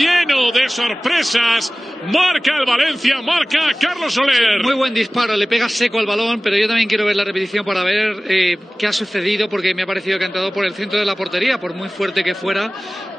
lleno de sorpresas. Marca el Valencia, marca Carlos Soler. Muy buen disparo, le pega seco al balón, pero yo también quiero ver la repetición para ver eh, qué ha sucedido, porque me ha parecido que ha entrado por el centro de la portería, por muy fuerte que fuera.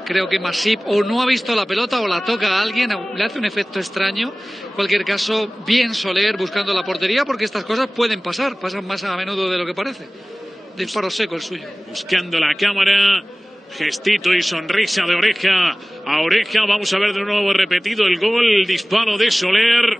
Creo que Masip o no ha visto la pelota o la toca a alguien, le hace un efecto extraño. En cualquier caso, bien Soler buscando la portería, porque estas cosas pueden pasar, pasan más a menudo de lo que parece. Disparo seco el suyo. Buscando la cámara. Gestito y sonrisa de oreja a oreja. Vamos a ver de nuevo repetido el gol, disparo de Soler.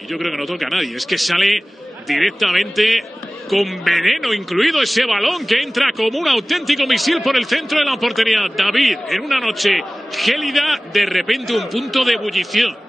Y yo creo que no toca a nadie. Es que sale directamente con veneno incluido ese balón que entra como un auténtico misil por el centro de la portería. David, en una noche gélida, de repente un punto de ebullición.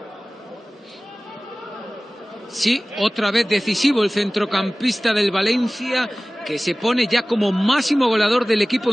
Sí, otra vez decisivo el centrocampista del Valencia, que se pone ya como máximo goleador del equipo.